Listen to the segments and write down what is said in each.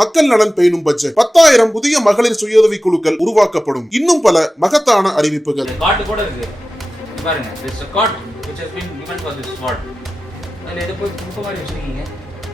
மக்கள் நலன் பேணும் பட்ஜெட். பத்தாயிரம் புதிய மகளிர் சுயஉதவி குழுக்கள் உருவாக்கப்படும். இன்னும் பல மகத்தான அறிவிப்புகள்.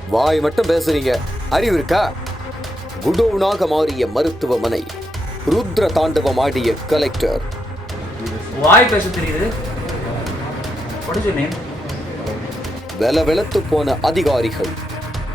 வாய் மட்டும் பேசுறீங்க. அறிவு இருக்கா? குடோனாக மாறிய மருத்துவமனை. ருத்ர தாண்டவம் ஆடிய கலெக்டர் வாய் பேச தெரியுது. வெல வெலத்து போன அதிகாரிகள்.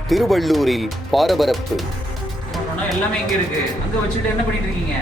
திருவள்ளூரில் பரபரப்பு. எல்லாமே இங்க இருக்கு. அங்க வச்சுட்டு என்ன பண்ணிட்டு இருக்கீங்க?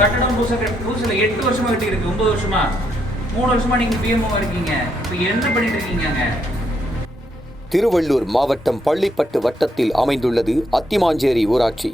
கட்டணம் புதுசா புதுசுல எட்டு வருஷமா கட்டி இருக்கு ஒன்பது வருஷமா. மூணு வருஷமா நீங்க பிஎம்ஓ இருக்கீங்க. இப்போ என்ன பண்ணிட்டு இருக்கீங்க அங்க? திருவள்ளூர் மாவட்டம் பள்ளிப்பட்டு வட்டத்தில் அமைந்துள்ளது அத்திமாஞ்சேரி ஊராட்சி.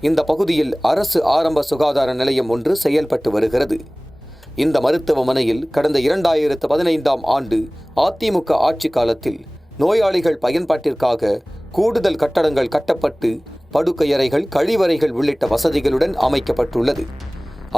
இந்த பகுதியில் அரசு ஆரம்ப சுகாதார நிலையம் ஒன்று செயல்பட்டு வருகிறது. இந்த மருத்துவமனையில் கடந்த இரண்டாயிரத்து பதினைந்தாம் ஆண்டு அதிமுக ஆட்சி காலத்தில் நோயாளிகள் பயன்பாட்டிற்காக கூடுதல் கட்டடங்கள் கட்டப்பட்டு படுக்கையறைகள் கழிவறைகள் உள்ளிட்ட வசதிகளுடன் அமைக்கப்பட்டுள்ளது.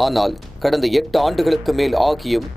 ஆனால் கடந்த எட்டு ஆண்டுகளுக்கு மேல் ஆகியும்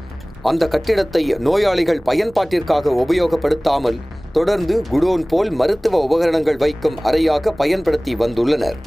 அந்த கட்டிடத்தை நோயாளிகள் பயன்பாட்டிற்காக உபயோகப்படுத்தாமல் தொடர்ந்து குடோன் போல் மருத்துவ உபகரணங்கள் வைக்கும் அறையாக பயன்படுத்தி வந்துள்ளனர்.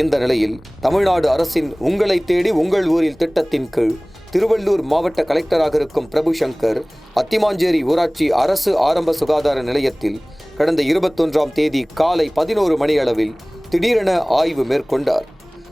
இந்த நிலையில் தமிழ்நாடு அரசின் உங்களை தேடி உங்கள் ஊரில் திட்டத்தின் கீழ் திருவள்ளூர் மாவட்ட கலெக்டராக இருக்கும் பிரபு சங்கர் அத்திமாஞ்சேரி ஊராட்சி அரசு ஆரம்ப சுகாதார நிலையத்தில் கடந்த இருபத்தொன்றாம் தேதி காலை பதினோரு மணி அளவில் திடீரென ஆய்வு மேற்கொண்டார்.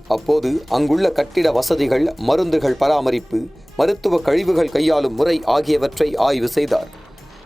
அப்போது அங்குள்ள கட்டிட வசதிகள் மருந்துகள் பராமரிப்பு மருத்துவ கழிவுகள் கையாளும் முறை ஆகியவற்றை ஆய்வு செய்தார்.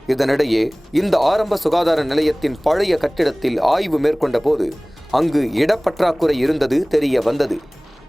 இதனிடையே இந்த ஆரம்ப சுகாதார நிலையத்தின் பழைய கட்டிடத்தில் ஆய்வு மேற்கொண்ட போது அங்கு இடப்பற்றாக்குறை இருந்தது தெரிய வந்தது.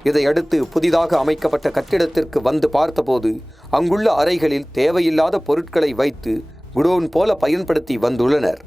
இதையடுத்து புதிதாக அமைக்கப்பட்ட கட்டிடத்திற்கு வந்து பார்த்தபோது அங்குள்ள அறைகளில் தேவையில்லாத பொருட்களை வைத்து குடோன் போல பயன்படுத்தி வந்துள்ளனர்.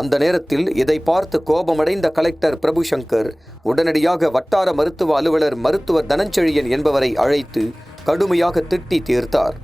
அந்த நேரத்தில் இதை பார்த்து கோபமடைந்த கலெக்டர் பிரபு சங்கர் உடனடியாக வட்டார மருத்துவ அலுவலர் மருத்துவர் தனஞ்செழியன் என்பவரை அழைத்து கடுமையாக திட்டி தீர்த்தார்.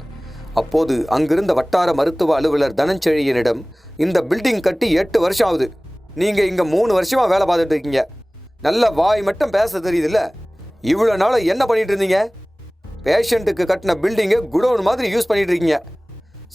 அப்போது அங்கிருந்த வட்டார மருத்துவ அலுவலர் தனஞ்செழியனிடம் இந்த பில்டிங் கட்டி எட்டு வருஷம் ஆகுது. நீங்கள் இங்கே மூணு வருஷமாக வேலை பார்த்துட்டு இருக்கீங்க. நல்ல வாய் மட்டும் பேச தெரியுதுல்ல. இவ்வளோ நாளாக என்ன பண்ணிகிட்டு இருந்தீங்க? பேஷண்ட்டுக்கு கட்டின பில்டிங்கை குடோன் மாதிரி யூஸ் பண்ணிட்டு இருக்கீங்க.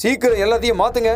சீக்கிரம் எல்லாத்தையும் மாற்றுங்க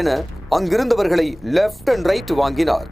என அங்கிருந்தவர்களை லெஃப்ட் அண்ட் ரைட் வாங்கினார்.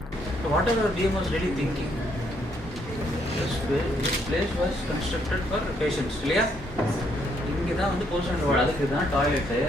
இங்கே தான் வந்து போஸ்ட் வார்டு அதுக்கு தான் டாய்லெட்டு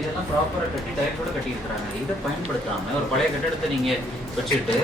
இதெல்லாம் ப்ராப்பராக கட்டி டைட்டோட கட்டியிருக்கிறாங்க. இதை பயன்படுத்தாமல் ஒரு பழைய கட்டிடத்தை நீங்கள் வச்சுட்டு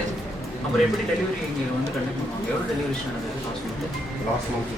அப்புறம் எப்படி டெலிவரி இங்கே வந்து கண்டக்ட் பண்ணுவாங்க? எவ்வளோ டெலிவரி நடந்தது லாஸ்ட் மந்த் லாஸ்ட் மந்த்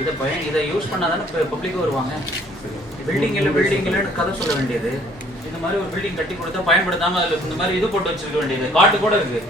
இதை பயன் இதை யூஸ் பண்ணால் தானே பப்ளிக்கும் வருவாங்க? பில்டிங் இல்லை பில்டிங் இல்லைன்னு கதை சொல்ல வேண்டியது. இந்த மாதிரி ஒரு பில்டிங் கட்டி கொடுத்தா பயன்படுத்தாம அதுல இந்த மாதிரி இது போட்டு வச்சிருக்க வேண்டியது. காட்டு கூட இருக்கு.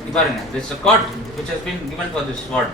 இங்க பாருங்க. This god which has been given for this ward.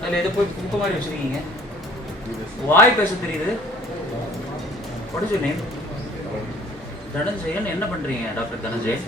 அதுல எதை போய் குப்பை மாதிரி வச்சிருக்கீங்க. வாய் பேச தெரியுது. Your name? தனஞ்சயன் என்ன பண்றீங்க டாக்டர் தனஞ்சயன்?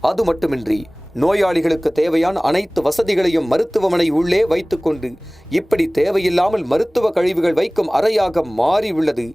அது மட்டுமின்றி நோயாளிகளுக்கு தேவையான அனைத்து வசதிகளையும் மருத்துவமனை உள்ளே வைத்துக்கொண்டு இப்படி தேவையில்லாமல் மருத்துவ கழிவுகள் வைக்கும் அறையாக மாறி உள்ளது.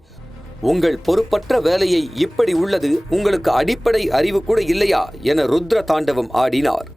உங்கள் பொறுப்பற்ற வேலையை இப்படி உள்ளது உங்களுக்கு அடிப்படை அறிவு கூட இல்லையா என ருத்ர தாண்டவம் ஆடினார்.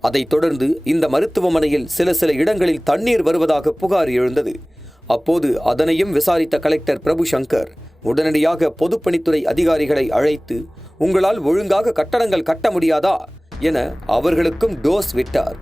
அதைத் தொடர்ந்து இந்த மருத்துவமனையில் சில சில இடங்களில் தண்ணீர் வருவதாக புகார் எழுந்தது. அப்போது அதனையும் விசாரித்த கலெக்டர் பிரபு சங்கர் உடனடியாக பொதுப்பணித்துறை அதிகாரிகளை அழைத்து உங்களால் ஒழுங்காக கட்டடங்கள் கட்ட முடியாதா? என அவர்களுக்கும் டோஸ் விட்டார்.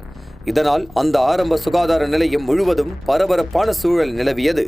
இதனால் அந்த ஆரம்ப சுகாதார நிலையம் முழுவதும் பரபரப்பான சூழல் நிலவியது.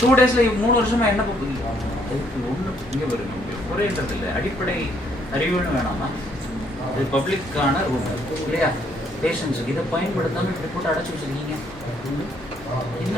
டூ டேஸ்ல மூணு வருஷமா என்ன பண்ணுறீங்க ஒன்று இங்கே வருங்க குறைன்றது இல்லை. அடிப்படை அறிவுன்னு வேணாமா? இது பப்ளிக்கான ரூம் இல்லையா? பேஷண்ட்ஸுக்கு இதை பயன்படுத்தாமல் இப்படி போட்டு அடைச்சி வச்சிருக்கீங்க. என்ன